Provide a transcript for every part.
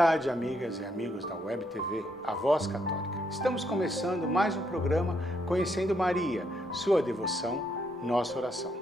Tarde, amigas e amigos da Web TV, a Voz Católica. Estamos começando mais um programa Conhecendo Maria, sua devoção, nossa oração.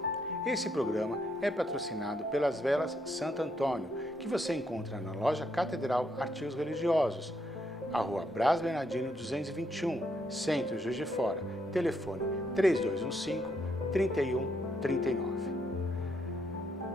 Esse programa é patrocinado pelas velas Santo Antônio, que você encontra na loja Catedral Artigos Religiosos, a rua Brás Bernardino 221, Centro Juiz de Fora. Telefone 3215 3139.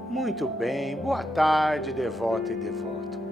Muito bem, boa tarde, devoto e devoto.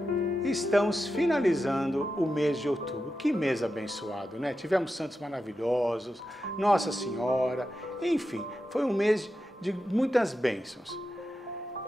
Estamos finalizando o mês de outubro. Que mês abençoado, né? Tivemos santos maravilhosos, Nossa Senhora, enfim, foi um mês de muitas bênçãos.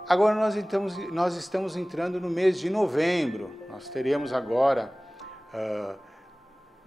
Agora nós estamos, nós estamos entrando no mês de novembro. Nós teremos agora uh,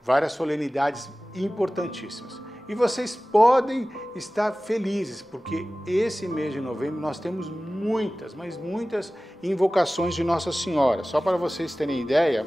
várias solenidades importantíssimas. E vocês podem estar felizes, porque esse mês de novembro nós temos muitas, mas muitas invocações de Nossa Senhora. Só para vocês terem ideia,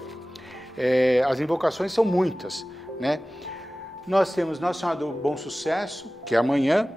é, as invocações são muitas, né? Nós temos Nossa Senhora do Bom Sucesso, que é amanhã,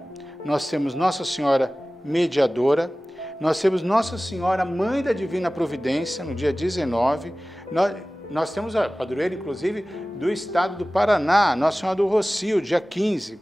nós temos Nossa Senhora Mediadora, nós temos Nossa Senhora Mãe da Divina Providência, no dia 19, nós, nós temos a padroeira, inclusive, do estado do Paraná, Nossa Senhora do Rocio, dia 15.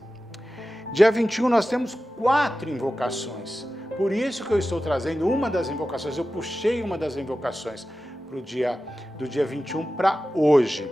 Dia 21 nós temos quatro invocações. Por isso que eu estou trazendo uma das invocações, eu puxei uma das invocações pro dia, do dia 21 para hoje.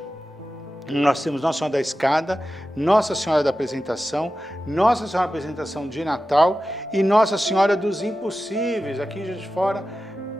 Nós temos Nossa Senhora da Escada, Nossa Senhora da Apresentação, Nossa Senhora da Apresentação de Natal e Nossa Senhora dos Impossíveis. Aqui de fora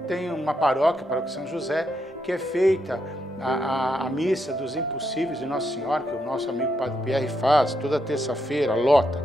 tem uma paróquia, Paróquia São José, que é feita a, a, a, missa dos impossíveis de Nossa Senhora, que o nosso amigo Padre Pierre faz toda terça-feira, lota.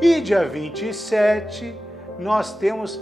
E dia 27, nós temos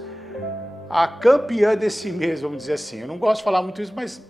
a campeã desse mês, vamos dizer assim. Eu não gosto de falar muito isso, mas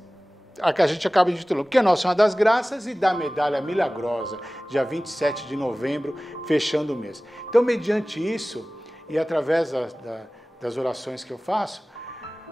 a que a gente acaba de titular, que é Nossa Senhora das Graças e da Medalha Milagrosa, dia 27 de novembro, fechando o mês. Então, mediante isso, e através da, da, das orações que eu faço,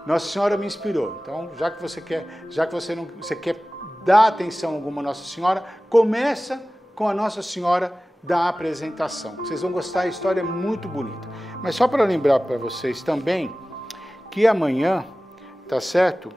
nossa Senhora me inspirou. Então, já que você quer, já que você não, você quer dar atenção alguma à Nossa Senhora, começa com a Nossa Senhora da apresentação. Vocês vão gostar, a história é muito bonita. Mas só para lembrar para vocês também que amanhã, tá certo?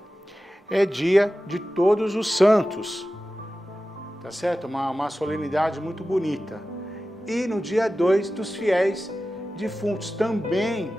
É dia de todos os santos. Tá certo? Uma, uma solenidade muito bonita. E no dia 2 dos fiéis defuntos também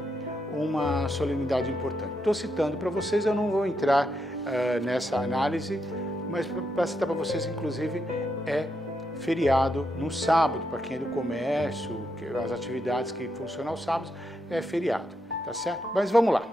uma solenidade importante. Estou citando para vocês, eu não vou entrar uh, nessa análise, mas para citar para vocês, inclusive, é feriado no sábado, para quem é do comércio, as atividades que funcionam aos sábados, é feriado, tá certo? Mas vamos lá.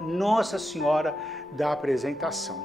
Nossa Senhora da Apresentação,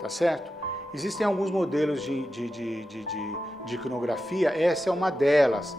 tá certo? Existem alguns modelos de, de, de, de, de iconografia, essa é uma delas,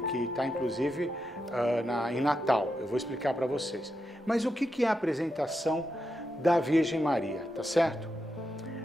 que está inclusive uh, na, em Natal. Eu vou explicar para vocês. Mas o que, que é a apresentação da Virgem Maria, tá certo?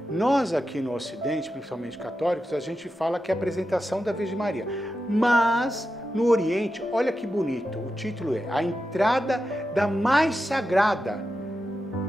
Nós aqui no Ocidente, principalmente católicos, a gente fala que é a apresentação da Virgem Maria. Mas no Oriente, olha que bonito, o título é A Entrada da Mais Sagrada,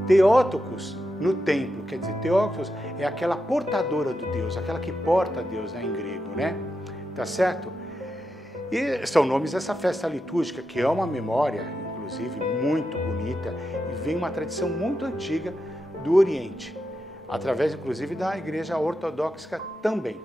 Teótocos no Templo. Quer dizer, Teótocos é aquela portadora do Deus, aquela que porta Deus né, em grego, né? Tá certo? E são nomes dessa festa litúrgica, que é uma memória, inclusive, muito bonita, e vem uma tradição muito antiga do Oriente, através, inclusive, da Igreja Ortodoxa também.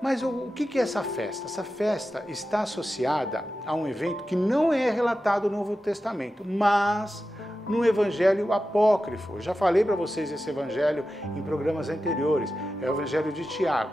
Mas o que é essa festa? Essa festa está associada a um evento que não é relatado no Novo Testamento, mas no Evangelho Apócrifo. Eu já falei para vocês esse Evangelho em programas anteriores, é o Evangelho de Tiago.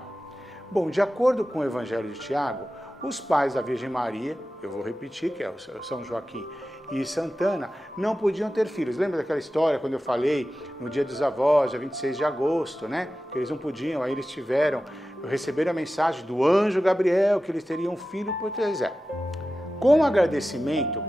Bom, de acordo com o Evangelho de Tiago, os pais da Virgem Maria, eu vou repetir, que é o São Joaquim e Santana, não podiam ter filhos. Lembra daquela história quando eu falei no dia dos avós, dia 26 de agosto, né? Que eles não podiam, aí eles tiveram, receberam a mensagem do anjo Gabriel que eles teriam um filho por é. Com agradecimento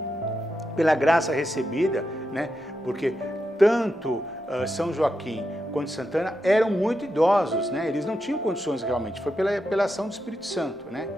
pela graça recebida, né? Porque tanto uh, São Joaquim quanto Santana eram muito idosos, né? Eles não tinham condições realmente, foi pela, pela ação do Espírito Santo, né?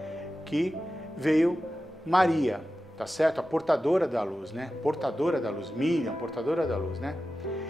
Que veio Maria, tá certo? A portadora da luz, né? Portadora da luz, Miriam, portadora da luz, né?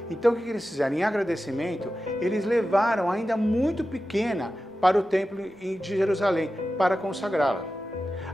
Então o que eles fizeram? Em agradecimento, eles levaram ainda muito pequena para o templo de Jerusalém para consagrá-la.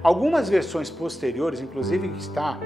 Algumas versões posteriores, inclusive está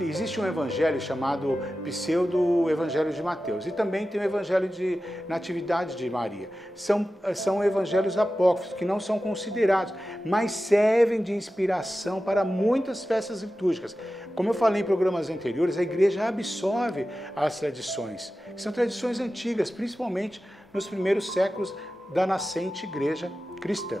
existe um evangelho chamado pseudo Evangelho de Mateus e também tem o Evangelho de Natividade de Maria. São, são evangelhos apócrifos que não são considerados, mas servem de inspiração para muitas festas litúrgicas. Como eu falei em programas anteriores, a igreja absorve as tradições, que são tradições antigas, principalmente nos primeiros séculos da nascente igreja cristã.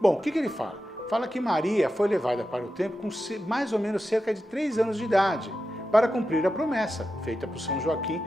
Bom, o que, que ele fala? Fala que Maria foi levada para o templo com mais ou menos cerca de três anos de idade, para cumprir a promessa feita por São Joaquim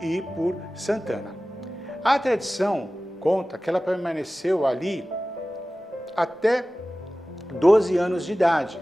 e por Santana. A tradição conta que ela permaneceu ali até 12 anos de idade.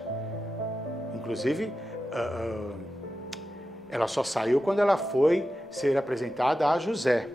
Inclusive, uh, ela só saiu quando ela foi ser apresentada a José,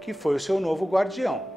que foi o seu novo guardião.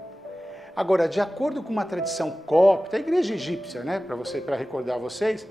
Agora, de acordo com uma tradição cópita, a igreja egípcia, né, para você, para recordar vocês,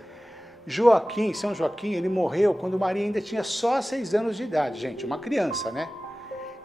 Joaquim, São Joaquim, ele morreu quando Maria ainda tinha só seis anos de idade, gente, uma criança, né?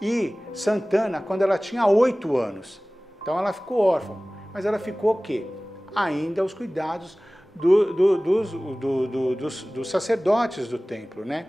E Santana, quando ela tinha oito anos. Então ela ficou órfã. Mas ela ficou o quê? Ainda aos cuidados do, do, dos, do, dos sacerdotes do templo, né?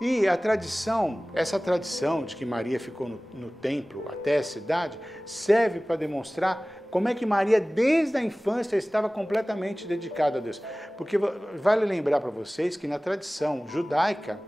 E a tradição, essa tradição de que Maria ficou no, no templo até essa idade, serve para demonstrar como é que Maria, desde a infância, estava completamente dedicada a Deus. Porque vale lembrar para vocês que na tradição judaica,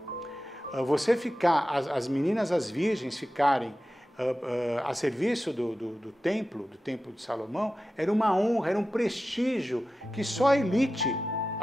ah, você ficar, as, as meninas, as virgens ficarem uh, uh, a serviço do, do, do, templo, do templo de Salomão, era uma honra, era um prestígio que só a elite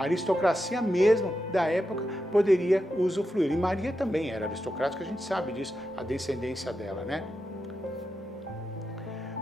a aristocracia mesmo da época poderia usufruir. E Maria também era aristocrática, a gente sabe disso, a descendência dela, né?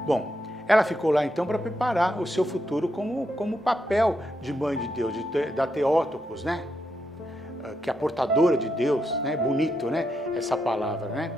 Bom, ela ficou lá então para preparar o seu futuro como, como papel de mãe de Deus, de, da Teótocos, né? Ah, que é a portadora de Deus, né? Bonito, né? Essa palavra, né?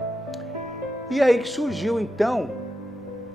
E aí que surgiu então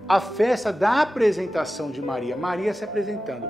a festa da apresentação de Maria, Maria se apresentando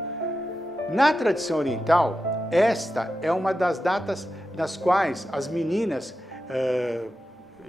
na tradição oriental, esta é uma das datas nas quais as meninas, eh,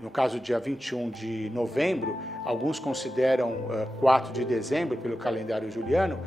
no caso dia 21 de novembro, alguns consideram 4 eh, de dezembro pelo calendário juliano,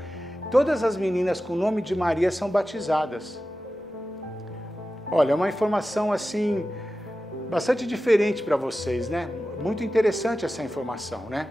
todas as meninas com o nome de Maria são batizadas. Olha, é uma informação assim bastante diferente para vocês, né? Muito interessante essa informação, né?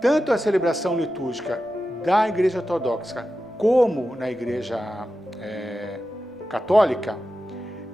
Tanto a celebração litúrgica da Igreja Ortodoxa como na igreja é, católica,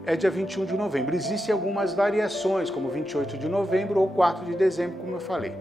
é dia 21 de novembro. Existem algumas variações, como 28 de novembro ou 4 de dezembro, como eu falei.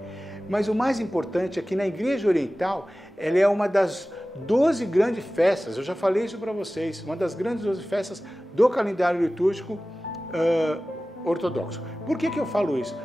Mas o mais importante é que na igreja oriental, ela é uma das 12 grandes festas, eu já falei isso para vocês, uma das grandes 12 festas do calendário litúrgico uh, ortodoxo. Por que, que eu falo isso?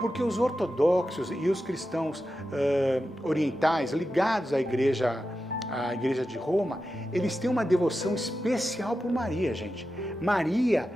Porque os ortodoxos e os cristãos uh, orientais ligados à igreja a igreja de Roma, eles têm uma devoção especial por Maria, gente. Maria,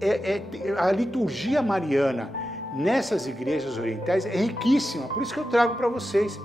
é, é, a liturgia mariana nessas igrejas orientais é riquíssima, por isso que eu trago para vocês.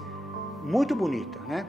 Muito bonita, né?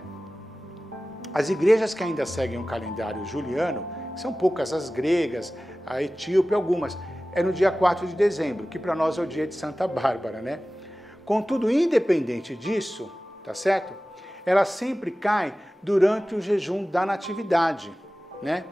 As igrejas que ainda seguem o calendário juliano, são poucas, as gregas, a etíope, algumas, é no dia 4 de dezembro, que para nós é o dia de Santa Bárbara, né? Contudo, independente disso, tá certo? Ela sempre cai durante o jejum da natividade, né?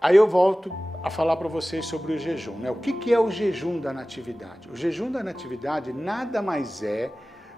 Aí eu volto a falar para vocês sobre o jejum, né? O que, que é o jejum da natividade? O jejum da natividade nada mais é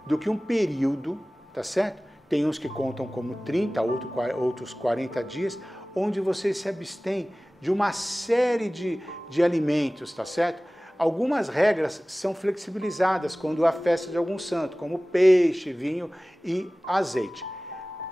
do que um período, tá certo? Tem uns que contam como 30, outros 40 dias, onde você se abstém de uma série de, de alimentos, tá certo? Algumas regras são flexibilizadas quando há festa de algum santo, como peixe, vinho e azeite,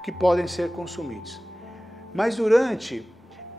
que podem ser consumidos. Mas durante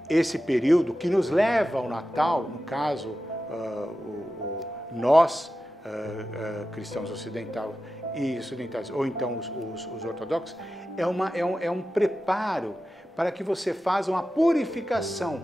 esse período que nos leva ao Natal, no caso, uh, o, o, nós, uh, uh, cristãos ocidentais e ocidentais, ou então os, os, os ortodoxos, é, uma, é, um, é um preparo para que você faça uma purificação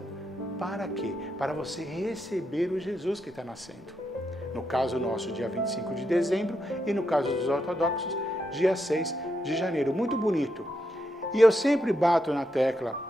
para quê? Para você receber o Jesus que está nascendo. No caso nosso, dia 25 de dezembro, e no caso dos ortodoxos, dia 6 de janeiro. Muito bonito. E eu sempre bato na tecla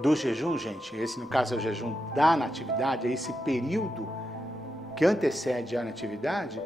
do jejum, gente. Esse, no caso, é o jejum da natividade, é esse período que antecede a natividade,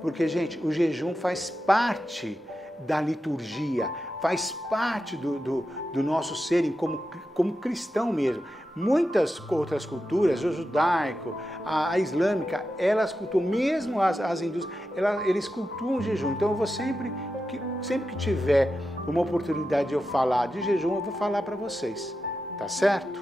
porque, gente, o jejum faz parte da liturgia, faz parte do, do, do nosso ser como, como cristão mesmo. Muitas outras culturas, o judaico, a, a islâmica, elas cultuam, mesmo as, as hindus, elas, eles cultuam o jejum. Então eu vou sempre que, sempre que tiver uma oportunidade de eu falar de jejum, eu vou falar para vocês. Tá certo?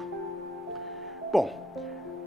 Bom,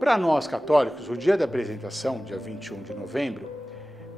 para nós católicos, o dia da apresentação, dia 21 de novembro,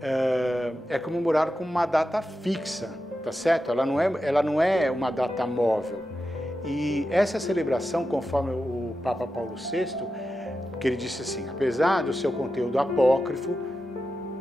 é, é comemorado como uma data fixa, tá certo? Ela não é, ela não é uma data móvel. E essa celebração, conforme o Papa Paulo VI, que ele disse assim, apesar do seu conteúdo apócrifo,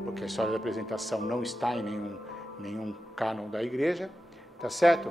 porque a história da apresentação não está em nenhum, nenhum cânon da igreja, tá certo?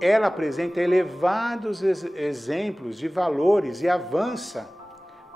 Ela apresenta elevados ex exemplos de valores e avança,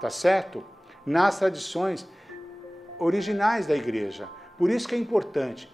tá certo? Nas tradições originais da igreja. Por isso que é importante.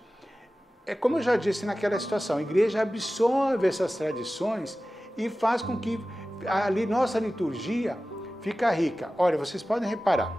É como eu já disse naquela situação, a igreja absorve essas tradições e faz com que ali nossa liturgia fica rica. Olha, vocês podem reparar,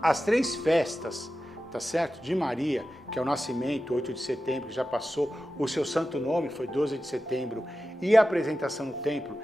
as três festas, tá certo, de Maria, que é o nascimento, 8 de setembro, que já passou, o seu santo nome foi 12 de setembro, e a apresentação no templo,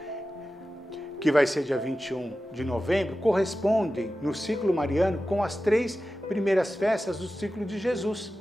que vai ser dia 21 de novembro, correspondem no ciclo mariano com as três primeiras festas do ciclo de Jesus,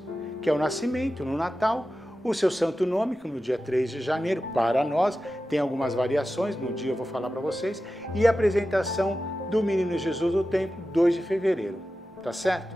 que é o nascimento, no Natal, o seu santo nome, que no dia 3 de janeiro, para nós, tem algumas variações, no dia eu vou falar para vocês, e a apresentação do menino Jesus no templo, 2 de fevereiro. Tá certo?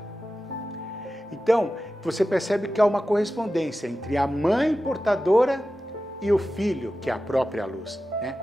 Então, você percebe que há uma correspondência entre a mãe portadora e o filho, que é a própria luz. Né?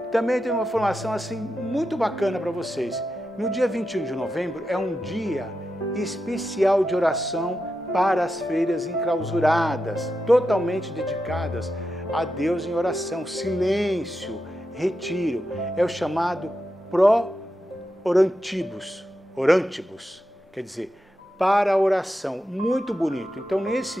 Também tem uma informação assim muito bacana para vocês. No dia 21 de novembro é um dia especial de oração para as feiras enclausuradas, totalmente dedicadas a Deus em oração, silêncio, retiro. É o chamado pro-orantibus, orantibus, quer dizer, para a oração. Muito bonito. Então, nesse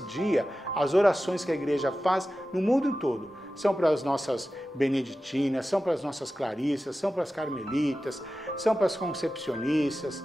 dia, as orações que a igreja faz no mundo todo são para as nossas beneditinas, são para as nossas clarissas, são para as carmelitas, são para as concepcionistas,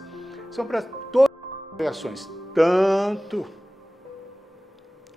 são para orações tanto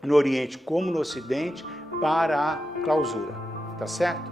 no Oriente como no Ocidente, para a clausura, tá certo?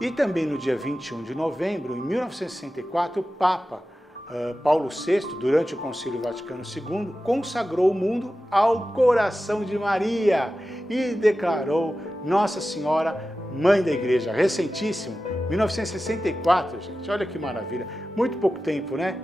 E também no dia 21 de novembro, em 1964, o Papa uh, Paulo VI, durante o Concílio Vaticano II, consagrou o mundo ao coração de Maria e declarou Nossa Senhora Mãe da Igreja. Recentíssimo, 1964, gente, olha que maravilha, muito pouco tempo, né?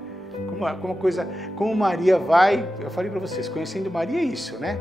Como, como coisa, como Maria vai, eu falei para vocês, conhecendo Maria é isso, né?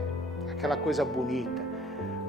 Aquela coisa bonita,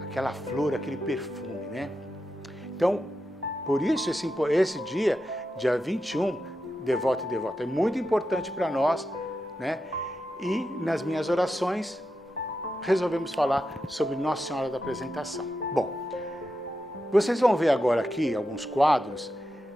aquela flor, aquele perfume, né? Então, por isso esse, esse dia, dia 21, devoto e devota, é muito importante para nós, né? E nas minhas orações resolvemos falar sobre Nossa Senhora da Apresentação. Bom, vocês vão ver agora aqui alguns quadros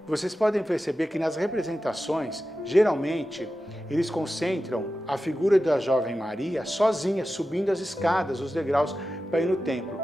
vocês podem perceber que nas representações, geralmente, eles concentram a figura da jovem Maria sozinha, subindo as escadas, os degraus, para ir no templo.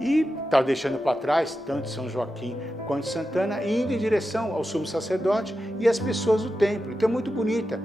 E está deixando para trás tanto São Joaquim quanto Santana, indo em direção ao sumo sacerdote e às pessoas do templo. Então é muito bonita.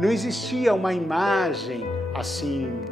Não existia uma imagem assim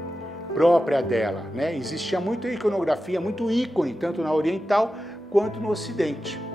própria dela, né? Existia muita iconografia, muito ícone, tanto na oriental quanto no ocidente.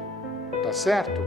Tá certo?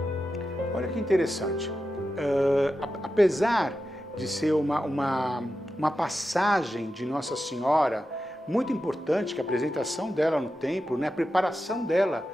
Olha que interessante. Uh, apesar de ser uma, uma, uma passagem de Nossa Senhora muito importante, que a apresentação dela no templo, né, a preparação dela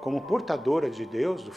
como portadora de Deus, do,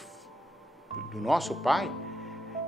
do nosso Pai,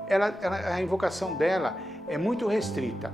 ela, ela, a invocação dela é muito restrita.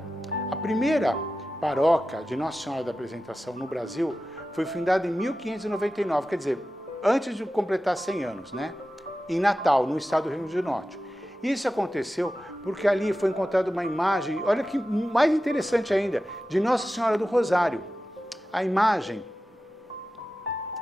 A primeira paróquia de Nossa Senhora da Apresentação no Brasil foi fundada em 1599, quer dizer, antes de completar 100 anos, né? Em Natal, no estado do Rio Grande do Norte. Isso aconteceu porque ali foi encontrada uma imagem, olha que mais interessante ainda, de Nossa Senhora do Rosário. A imagem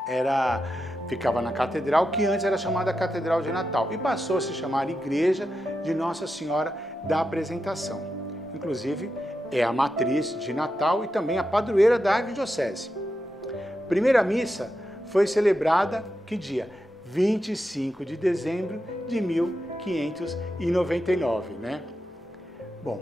era ficava na catedral, que antes era chamada Catedral de Natal, e passou a se chamar Igreja de Nossa Senhora da Apresentação. Inclusive, é a matriz de Natal e também a padroeira da Arquidiocese. Primeira missa foi celebrada que dia? 25 de dezembro de 1599, né? Bom,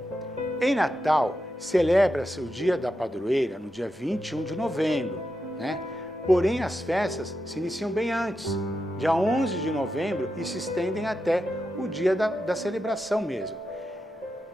em Natal celebra-se o dia da padroeira no dia 21 de novembro, né? Porém, as festas se iniciam bem antes, dia 11 de novembro, e se estendem até o dia da, da celebração mesmo.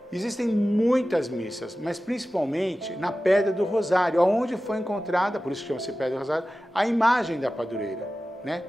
Existem muitas missas, mas principalmente na Pedra do Rosário, onde foi encontrada, por isso chama-se Pedra do Rosário, a imagem da padroeira, né?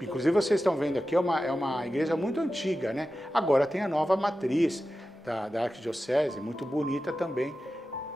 Inclusive vocês estão vendo aqui, é uma, é uma igreja muito antiga, né? Agora tem a nova matriz da, da Arquidiocese, muito bonita também,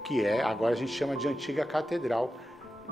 que é, agora a gente chama de Antiga Catedral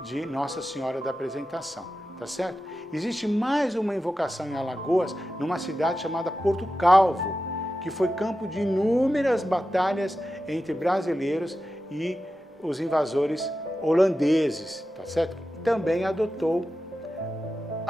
de Nossa Senhora da Apresentação, tá certo? Existe mais uma invocação em Alagoas, numa cidade chamada Porto Calvo, que foi campo de inúmeras batalhas entre brasileiros e os invasores holandeses, tá certo? Também adotou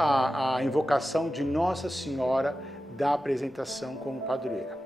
a, a invocação de Nossa Senhora da Apresentação como padroeira.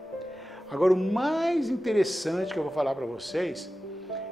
Agora, o mais interessante que eu vou falar para vocês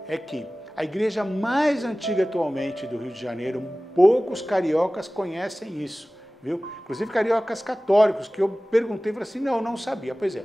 é que a igreja mais antiga atualmente do Rio de Janeiro, poucos cariocas conhecem isso, viu? Inclusive cariocas católicos, que eu perguntei falei assim, não, não sabia. Pois é,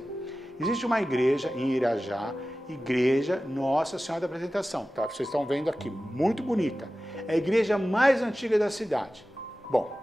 existe uma igreja em Irajá, Igreja Nossa Senhora da Apresentação, tá? Vocês estão vendo aqui, muito bonita. É a igreja mais antiga da cidade. Bom,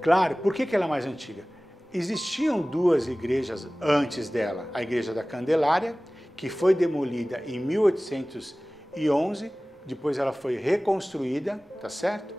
claro, por que, que ela é mais antiga? Existiam duas igrejas antes dela, a igreja da Candelária que foi demolida em 1811, depois ela foi reconstruída, tá certo?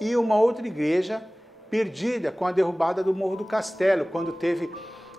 E uma outra igreja perdida com a derrubada do Morro do Castelo, quando teve,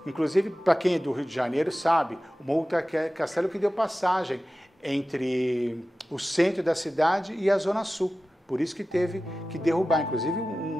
inclusive para quem é do Rio de Janeiro sabe, o Morro do Castelo que deu passagem entre o centro da cidade e a zona sul. Por isso que teve que derrubar, inclusive um,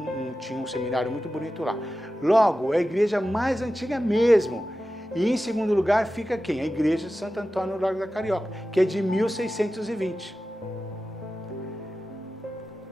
tinha um seminário muito bonito lá. Logo, é a igreja mais antiga mesmo, e em segundo lugar fica quem? A igreja de Santo Antônio no Largo da Carioca, que é de 1620.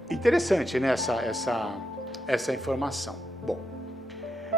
Interessante né, essa, essa, essa informação. Bom,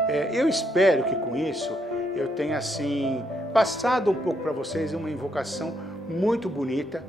é, eu espero que com isso eu tenha assim passado um pouco para vocês uma invocação muito bonita.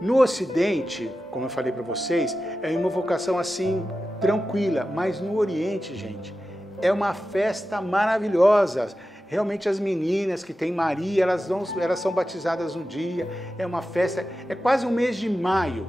No Ocidente, como eu falei para vocês, é uma invocação assim tranquila, mas no Oriente, gente, é uma festa maravilhosa Realmente as meninas que têm Maria, elas, vão, elas são batizadas um dia, é uma festa, é quase um mês de maio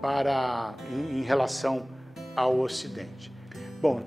para em, em relação ao Ocidente. Bom,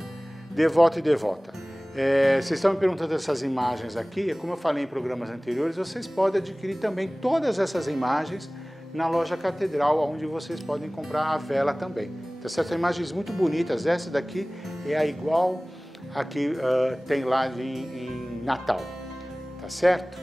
devoto e devota. É, vocês estão me perguntando essas imagens aqui, como eu falei em programas anteriores, vocês podem adquirir também todas essas imagens na loja Catedral, onde vocês podem comprar a vela também. Então, são imagens muito bonitas. Essa daqui é a igual aqui uh, tem lá em, em Natal, tá certo?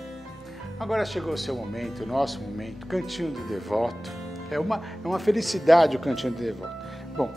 Agora chegou o seu momento, o nosso momento, Cantinho do Devoto. É uma, é uma felicidade o Cantinho do Devoto. Bom,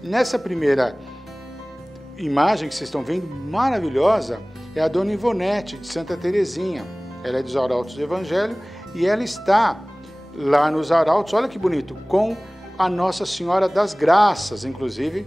nessa primeira imagem que vocês estão vendo, maravilhosa, é a Dona Ivonete, de Santa Terezinha. Ela é dos Arautos do Evangelho e ela está lá nos Arautos, olha que bonito, com a Nossa Senhora das Graças, inclusive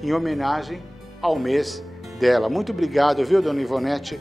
em homenagem ao mês dela. Muito obrigado, viu, dona Ivonete?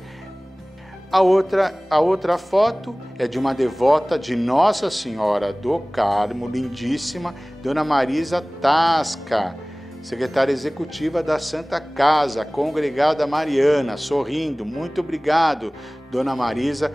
A outra, a outra foto é de uma devota de Nossa Senhora do Carmo, lindíssima, Dona Marisa Tasca, secretária executiva da Santa Casa, congregada Mariana, sorrindo. Muito obrigado, Dona Marisa,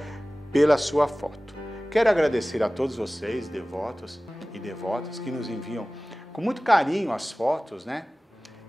pela sua foto. Quero agradecer a todos vocês, devotos e devotas, que nos enviam com muito carinho as fotos, né?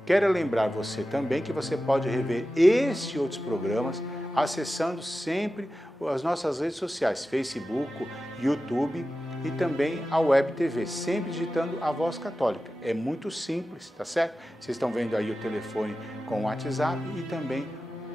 Quero lembrar você também que você pode rever este e outros programas acessando sempre as nossas redes sociais, Facebook, YouTube e também a Web TV, sempre digitando a voz católica. É muito simples, tá certo? Vocês estão vendo aí o telefone com o WhatsApp e também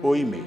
o e-mail.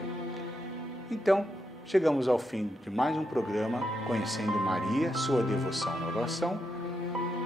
Então, chegamos ao fim de mais um programa Conhecendo Maria, sua devoção na oração.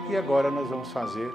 E agora nós vamos fazer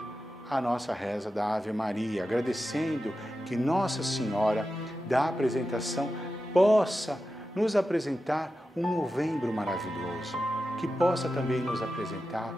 a nossa reza da Ave Maria, agradecendo que Nossa Senhora da apresentação possa nos apresentar um novembro maravilhoso, que possa também nos apresentar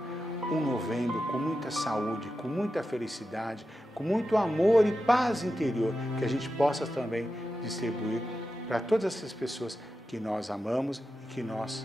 um novembro com muita saúde, com muita felicidade, com muito amor e paz interior, que a gente possa também distribuir para todas essas pessoas que nós amamos e que nós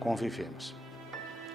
convivemos.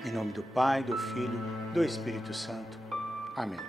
Em nome do Pai, do Filho, do Espírito Santo. Amém.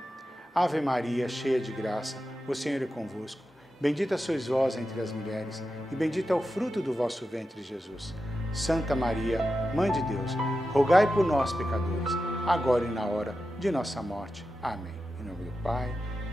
Ave Maria, cheia de graça, o Senhor é convosco. Bendita sois vós entre as mulheres, e bendito é o fruto do vosso ventre, Jesus. Santa Maria, Mãe de Deus, rogai por nós, pecadores, agora e na hora de nossa morte. Amém. Em nome do Pai,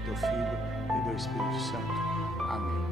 do Filho e do Espírito Santo. Amém.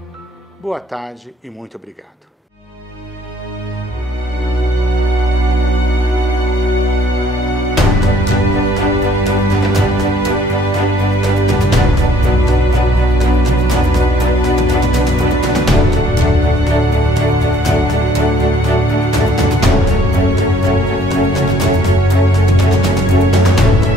Boa tarde e muito obrigado.